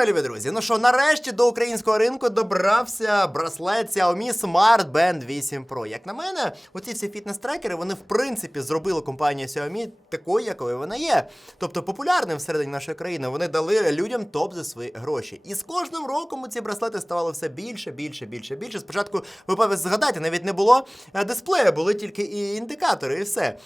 мої любі друзі, ну що, нарешті до українського ринку добрався браслет Xiaomi Smart Band 8 Pro. Як на мене, оці всі фітнес-трекери, вони в принципі зробили компанію Xiaomi такою, якою вона є. Тобто популярним всередині нашої країни. Вони дали людям топ за свої гроші. І з кожним роком ці браслети ставали все більше, більше, більше, більше. Спочатку, ви певно згадайте, навіть не було е, дисплея, були тільки і індикатори, і все.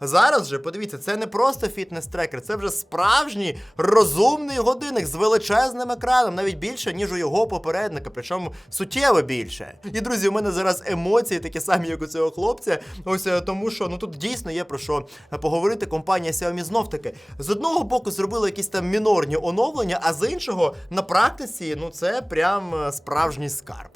Зараз же, подивіться, це не просто фітнес-трекер, це вже справжній розумний годинник з величезним екраном, навіть більше, ніж у його попередника, причому суттєво більше. І друзі, у мене зараз емоції такі самі, як у цього хлопця. Ось е, тому, що ну тут дійсно є про що е, поговорити. Компанія Xiaomi знов таки з одного боку зробила якісь там мінорні оновлення, а з іншого на практиці ну це прям е, справжній скарб.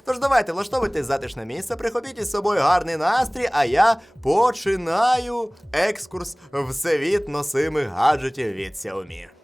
Тож давайте влаштовуйте затишне місце, прихопіть із собою гарний настрій, а я починаю екскурс в світ носимих гаджетів від Xiaomi.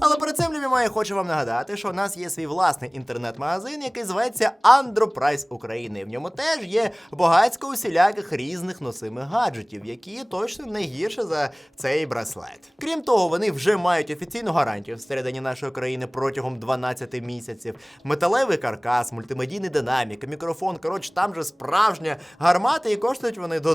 Але перед цим, любі мої, хочу вам нагадати, що у нас є свій власний інтернет-магазин, який зветься Andropриce України. В ньому теж є багатько усіляких різних носимих гаджетів, які точно не гірше за цей браслет. Крім того, вони вже мають офіційну гарантію всередині нашої країни протягом 12 місяців. Металевий каркас, мультимедійний динамік, мікрофон. Коротше, там же справжня гармата, і коштують вони до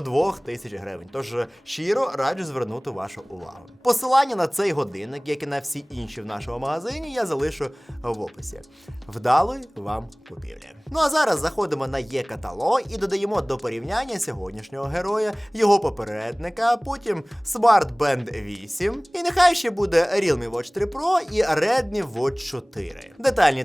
2000 гривень. Тож щиро раджу звернути вашу увагу. Посилання на цей годинник, як і на всі інші в нашому магазині, я залишу в описі. Вдалої вам купівлі. Ну а зараз заходимо на є-каталог і додаємо до порівняння сьогоднішнього героя, його попередника, потім Smart Band 8. І нехай ще буде Realme Watch 3 Pro і Redmi Watch 4. Детальні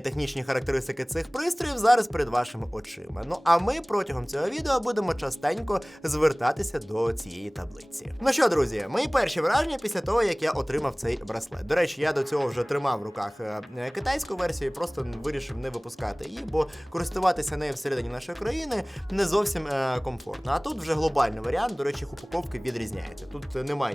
технічні характеристики цих пристроїв зараз перед вашими очима. Ну а ми протягом цього відео будемо частенько звертатися до цієї таблиці. Ну що, друзі, мої перші враження після того, як я отримав цей браслет. До речі, я до цього вже тримав в руках е, китайську версію, і просто вирішив не випускати її, бо користуватися нею всередині нашої країни не зовсім е, комфортно. А тут вже глобальний варіант. До речі, їх упаковки відрізняються. Тут е, немає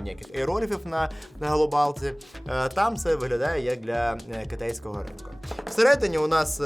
ніяких аероліфів на, глобалці. Там це виглядає як для китайського ринку. Всередині у нас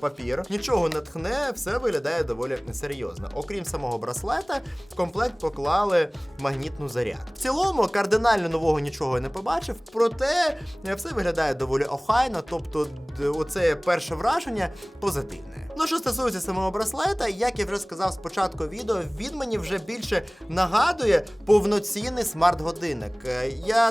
папір, нічого не тхне, все виглядає доволі серйозно. Окрім самого браслета, в комплект поклали магнітну зарядку. В цілому кардинально нового нічого не побачив, проте все виглядає доволі охайно, тобто оце перше враження позитивне. Ну, що стосується самого браслета, як я вже сказав з початку відео, він мені вже більше нагадує повноцінний смарт-годинник. Е, Я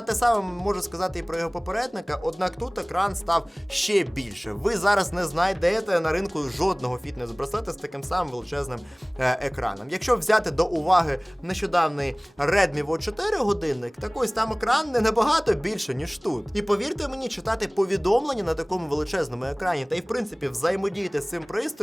те саме можу сказати і про його попередника, однак тут екран став ще більше. Ви зараз не знайдете на ринку жодного фітнес-браслета з таким самим величезним е, екраном. Якщо взяти до уваги нещодавний Redmi Watch 4 годинник, так ось там екран не набагато більше, ніж тут. І повірте мені, читати повідомлення на такому величезному екрані, та й в принципі взаємодіяти з цим пристроєм,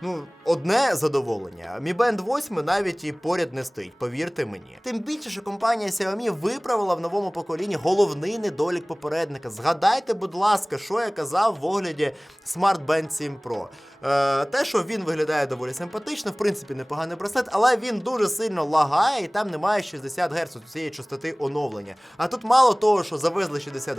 ну, одне задоволення. Mi Band 8 навіть і поряд не стоїть, повірте мені. Тим більше, що компанія Xiaomi виправила в новому поколінні головний недолік попередника. Згадайте, будь ласка, що я казав в огляді Smart Band 7 Pro. Е, те, що він виглядає доволі симпатично, в принципі, непоганий браслет, але він дуже сильно лагає, і там немає 60 Гц цієї частоти оновлення. А тут мало того, що завезли 60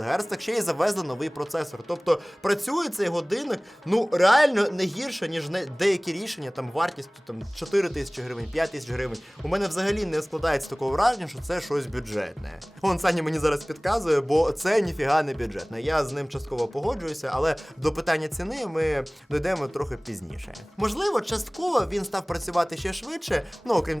Гц, так ще й завезли новий процесор. Тобто працює цей годинник, ну реально не гірше, ніж не деякі рішення, там вартістю там 4 тисячі гривень, 5 тисяч гривень. У мене взагалі не складається такого враження, що це щось бюджетне. Он Саня мені зараз підказує, бо це ніфіга не бюджетне. Я з ним частково погоджуюся, але до питання ціни ми дійдемо трохи пізніше. Можливо, частково він став працювати ще швидше. Ну окрім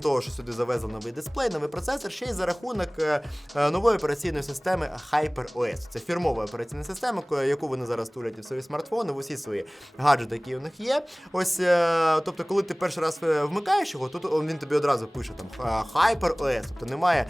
того, що сюди завезли новий дисплей, новий процесор, ще й за рахунок е, е, нової операційної системи HyperOS. Це фірмова операційна система, яку вони зараз тулять у свої смартфони, в усі свої гаджети, які у них є. Ось, е, тобто, коли ти перший раз е, вмикаєш його, тут він тобі одразу пише там е, HyperOS, тобто немає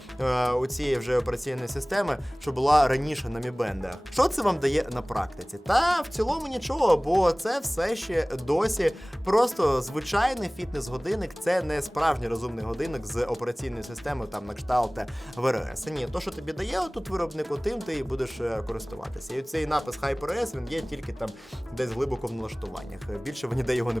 у цієї вже операційної системи, що була раніше на Band. Що це вам дає на практиці? Та в цілому нічого, бо це все ще досі просто звичайний фітнес-годинник. Це не справжній розумний годинник з операційною системою там на кшталт ВРС. Ні, то, що тобі дає тут виробник, тим ти і будеш користуватися. І цей напис HyperOS, він є тільки там десь глибоко в налаштуваннях. Більше ви ніде його не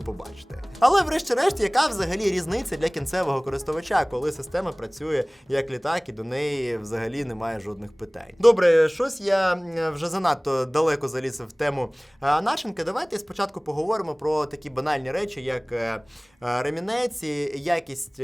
побачите. Але врешті-решт, яка взагалі різниця для кінцевого користувача, коли система працює як літак, і до неї взагалі немає жодних питань. Добре, щось я вже занадто далеко заліз в тему е, начинки. Давайте спочатку поговоримо про такі банальні речі, як е, е, ремінець якість.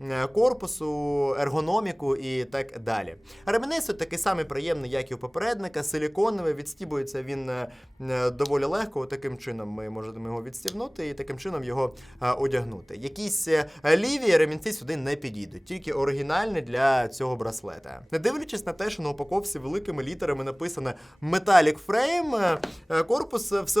Е, корпусу, ергономіку і так далі. Ремінець такий самий приємний, як і у попередника, силіконовий, відстібується він е, е, доволі легко. Таким чином ми можемо його відстібнути і таким чином його одягнути. Якісь ліві ремінці сюди не підійдуть, тільки оригінальні для цього браслета. Не дивлячись на те, що на упаковці великими літерами написано Metallic Frame, корпус все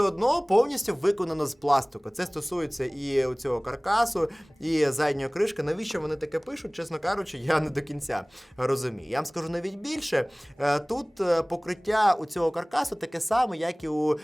одно повністю виконано з пластику. Це стосується і цього каркасу, і задньої кришки. Навіщо вони таке пишуть? Чесно кажучи, я не до кінця розумію. Я вам скажу навіть більше. Е, Тут е, покриття у цього каркасу таке саме, як і у е,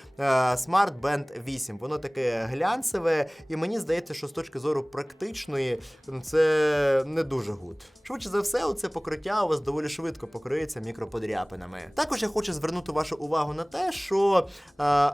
Smart Band 8. Воно таке глянцеве, і мені здається, що з точки зору практичної це не дуже гуд. Швидше за все, це покриття у вас доволі швидко покриється мікроподряпинами. Також я хочу звернути вашу увагу на те, що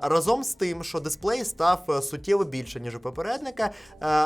разом з тим, що дисплей став суттєво більше, ніж у попередника,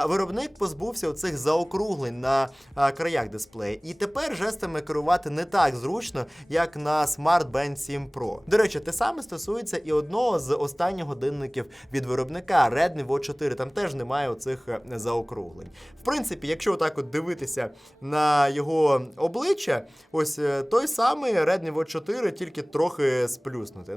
виробник позбувся оцих заокруглень на е, краях дисплея. І тепер жестами керувати не так зручно, як на Smart Band 7 Pro. До речі, те саме стосується і одного з останніх годинників від виробника Redmi Watch 4. Там теж немає оцих е, заокруглень. В принципі, якщо отак от дивитися на його обличчя, ось е, той самий Redmi Watch 4, тільки трохи сплюснути.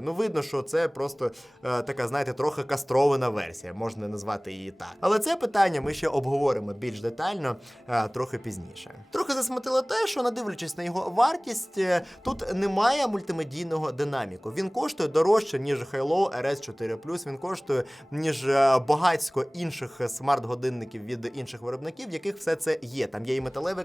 Ну, видно, що це просто е, така, знаєте, трохи кастрована версія, можна назвати її так. Але це питання ми ще обговоримо більш детально е, трохи пізніше. Трохи засмутило те, що не дивлячись на його вартість, е, тут немає мультимедійного динаміку. Він коштує дорожче, ніж Halo RS4 Він коштує, ніж е, багатько інших смарт-годинників від інших виробників, в яких все це є. Там є і металевий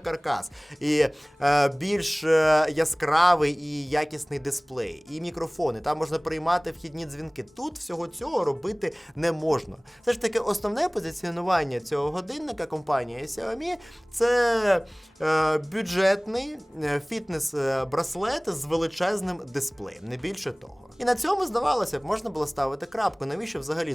каркас, і е, більш е, яскравий і якісний дисплей, і мікрофони. Там можна приймати вхідні дзвінки. Тут всього цього робити не можна. Все ж таки, основне позиціонування цього годинника компанії Xiaomi це е, бюджетний е, фітнес-браслет з величезним дисплеєм, не більше того. І на цьому, здавалося б, можна було ставити крапку. Навіщо взагалі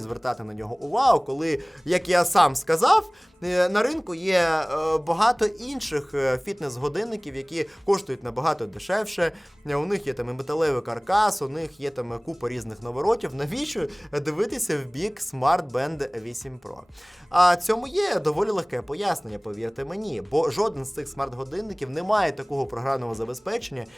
звертати на нього увагу, коли, як я сам сказав, е, на ринку є е, багато інших е, фітнес-годинників, які коштують набагато дешевше. У них є там і металевий каркас, у них є там купа різних наворотів. Навіщо дивитися в бік Smart Band 8 Pro? А цьому є доволі легке пояснення, повірте мені, бо жоден з цих смарт-годинників не має такого програмного забезпечення,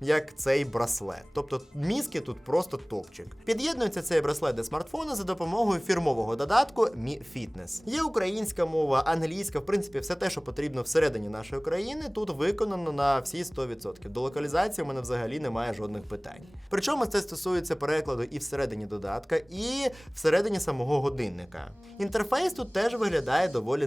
як цей браслет. Тобто мізки тут просто топчик. Під'єднується цей браслет до смартфона за допомогою фірмового додатку Mi Fitness. Є українська мова, англійська, в принципі, все те, що потрібно всередині нашої країни, тут виконано на всі 100%. До локалізації у мене взагалі немає жодних питань. Причому це стосується перекладу і всередині додатка, і всередині самого годинника. Інтерфейс тут теж виглядає доволі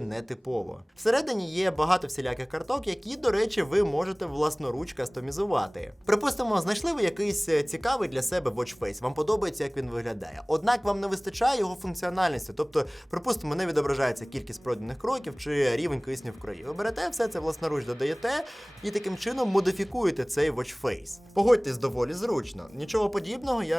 нетипово. Всередині є багато всіляких карток, які, до речі, ви можете власноруч кастомізувати. Припустимо, знайшли ви якийсь е, цікавий для себе watch face, вам подобається, як він виглядає. Однак вам не вистачає його функціональності. Тобто, припустимо, не відображається кількість пройдених кроків чи рівень кисню в крові. Ви берете все це власноруч додаєте і таким чином модифікуєте цей watch face. Погодьтесь, доволі зручно. Нічого подібного я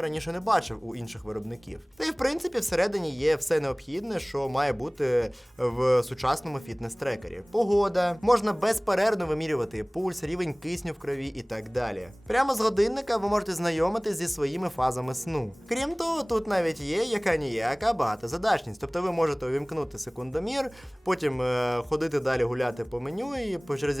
раніше не бачив у інших виробників. Та й в принципі всередині є все необхідне, що має бути в сучасному фітнес-трекері. Погода, можна безперервно вимірювати пульс, рівень кисню в крові і так далі. Прямо з годинника ви можете знайомитись зі своїми фазами сну. Крім того, тут навіть є яка ніяка багатозадачність. Тобто ви можете увімкнути секундомір, потім е, ходити далі гуляти по меню, і через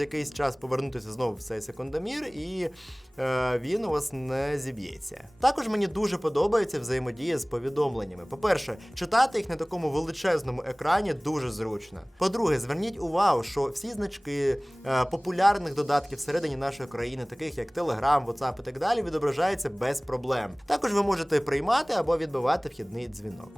якийсь час повернутися знову в цей секундомір, і е, він у вас не зіб'ється. Також мені дуже подобається взаємодія з повідомленнями. По-перше, читати їх на такому величезному екрані дуже зручно. По-друге, зверніть увагу, що всі значки е, популярних додатків всередині нашої країни, таких як Telegram, WhatsApp і так далі, відображаються без проблем. Також ви можете приймати або відбивати вхідний дзвінок.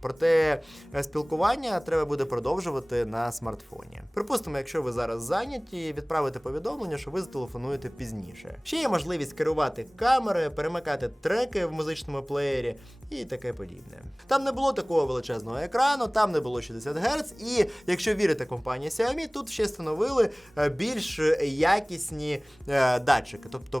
Проте е, спілкування треба буде продовжувати на смартфоні. Припустимо, якщо ви зараз зайняті, відправити повідомлення, що ви зателефонуєте пізніше. Ще є можливість керувати камери, перемикати треки в музичному плеєрі і таке подібне. Там не було такого величезного екрану, там не було 60 Гц, і якщо вірити компанії Xiaomi, тут ще встановили е, більш якісні е, датчики. Тобто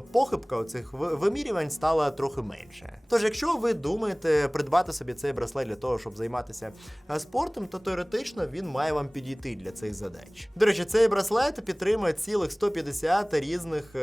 похибка оцих ви- вимірювань стала трохи менше. Тож, якщо ви думаєте придбати собі цей браслет для того, щоб займатися е, спортом, то теоретично він має вам підійти для цих задач. До речі, цей браслет підтримує цілих 150 різних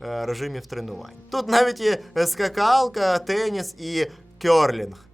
режимів тренувань. Тут навіть є скакалка, теніс і кьорлінг.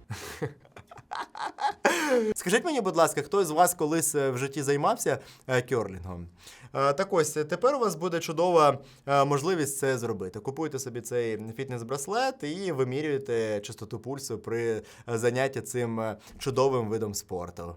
Скажіть мені, будь ласка, хто з вас колись е, в житті займався е, кьорлінгом? Е, Так ось, тепер у вас буде чудова можливість це зробити. Купуйте собі цей фітнес-браслет і вимірюєте частоту пульсу при занятті цим чудовим видом спорту.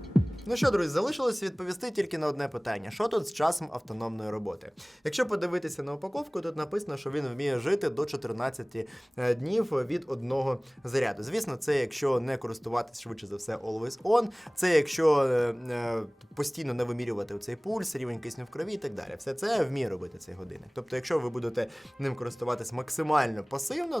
Ну що, друзі, залишилось відповісти тільки на одне питання: що тут з часом автономної роботи? Якщо подивитися на упаковку, тут написано, що він вміє жити до 14 е, днів від одного заряду. Звісно, це якщо не користуватись швидше за все always on, це якщо е, е, постійно не вимірювати цей пульс, рівень кисню в крові і так далі. Все це вміє робити цей годинник. Тобто, якщо ви будете ним користуватись максимально пасивно,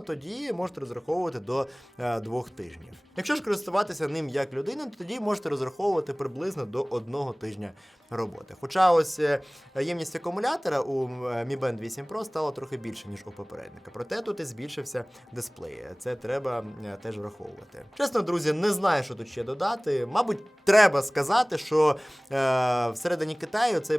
тоді можете розраховувати до е, двох тижнів. Якщо ж користуватися ним як людина, то тоді можете розраховувати приблизно до одного тижня роботи. Хоча ось е, ємність акумулятора у е, Mi Band 8 Pro стала трохи більше, ніж у попередника. Проте тут і збільшився дисплей. Це треба е, теж враховувати. Чесно, друзі, не знаю, що тут ще додати. Мабуть, треба сказати, що е, всередині Китаю цей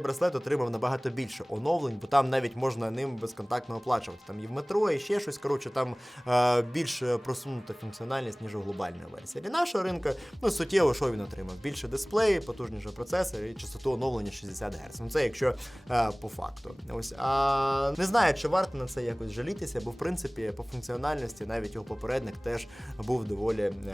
браслет отримав набагато більше оновлень, бо там навіть можна ним безконтактно оплачувати. Там і в метро, і ще щось. Коротше, там е, більш просунута функціональність, ніж у глобальної версії. Для нашого ринку, ну суттєво, що він отримав? Більше дисплей, потужніший процесор і частоту оновлення 60 Гц. Ну це якщо е, по факту. Ось а не знаю, чи варто на це якось жалітися, бо в принципі по функціональності навіть його попередник теж був доволі е,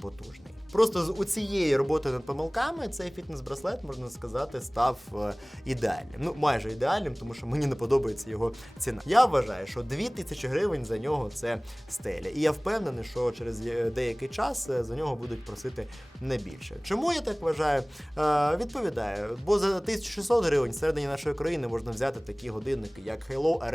потужний. Просто з у цієї роботи над помилками цей фітнес-браслет, можна сказати, став е, ідеальним. Ну, майже ідеальним, тому що мені не подобається його ціна. Я вважаю, що 2000 гривень за нього це стеля. І я впевнений, що через е, деякий час е, за нього будуть просити не більше. Чому я так вважаю? Е, відповідаю, бо за 1600 гривень всередині нашої країни можна взяти такі годинники, як Hello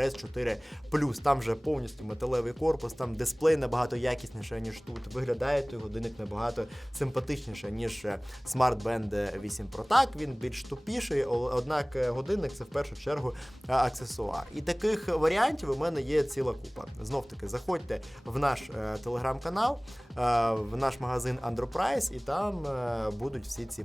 RS4 Там вже повністю металевий корпус, там дисплей набагато якісніше, ніж тут. Виглядає той годинник набагато симпатичніше, ніж е, Smart Band 8 Pro. Так, він більш тупіший, однак е, годинник це в першу чергу аксесуар. І таких варіантів у мене є ціла купа. Знов таки, заходьте в наш телеграм-канал, в наш магазин Androprice, і там е, будуть всі ці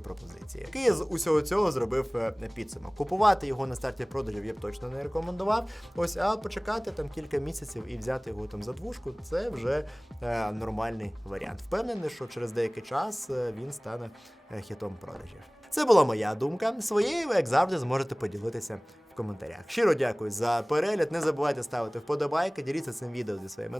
пропозиції. Який з усього цього зробив е, підсумок. Купувати його на старті продажів я б точно не рекомендував. Ось, а почекати там кілька місяців і взяти його там за двушку, це вже е, нормальний варіант. Впевнений, що через деякий час е, він стане е, хітом продажів. Це була моя думка. Своєю ви, як завжди, зможете поділитися коментарях. Щиро дякую за перегляд. Не забувайте ставити вподобайки, діліться цим відео зі своїми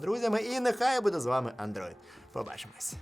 друзями. І нехай буде з вами Android. Побачимось.